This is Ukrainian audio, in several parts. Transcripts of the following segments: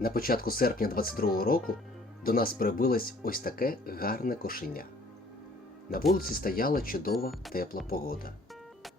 На початку серпня 22-го року до нас прибилось ось таке гарне кошеня. На вулиці стояла чудова тепла погода.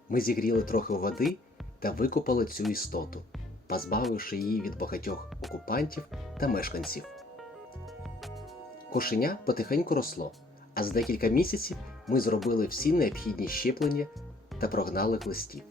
Ми зігріли трохи води та викопали цю істоту, позбавивши її від багатьох окупантів та мешканців. Кошеня потихеньку росло, а за декілька місяців ми зробили всі необхідні щеплення та прогнали клестів.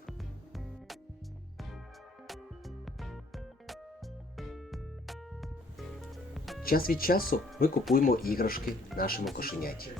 Час від часу ми купуємо іграшки нашому кошеняті.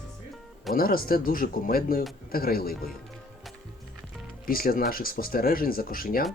Вона росте дуже кумедною та грайливою. Після наших спостережень за кошеням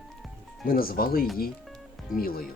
ми назвали її Мілою.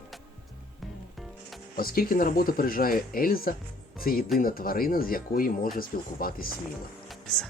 Оскільки на роботу приїжджає Ельза, це єдина тварина, з якою може спілкуватись Міла. Лиса,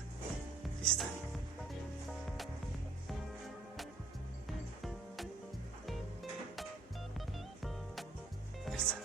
лиса. Лиса.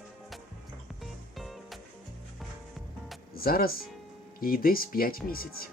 Зараз їй десь 5 місяців.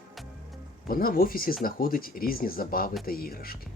Вона в офісі знаходить різні забави та іграшки.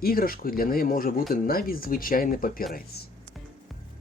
Іграшкою для неї може бути навіть звичайний папірець,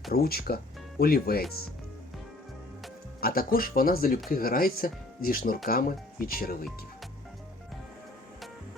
ручка, олівець. А також вона залюбки грається зі шнурками від черевиків.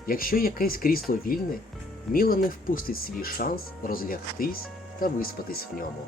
Якщо якесь крісло вільне, Міла не впустить свій шанс розлягтись та виспатись в ньому.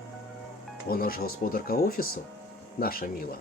Вона ж господарка офісу, наша Міла.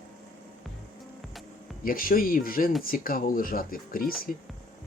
Якщо їй вже не цікаво лежати в кріслі,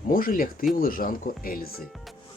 може лягти в лежанку Ельзи,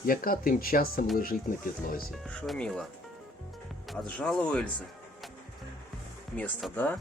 яка тим часом лежить на підлозі. Шо, мила? Отжала у Эльзы? Место, да?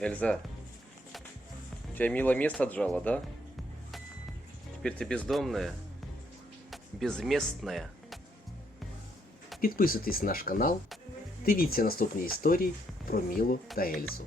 Эльза, у тебя Мила место отжала, да? Теперь ты бездомная? Безместная. Підписуйтесь на наш канал, дивіться наступні історії про Мілу та Ельзу.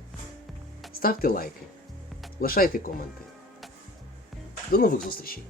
Ставте лайки, лишайте коменти. До нових зустрічей!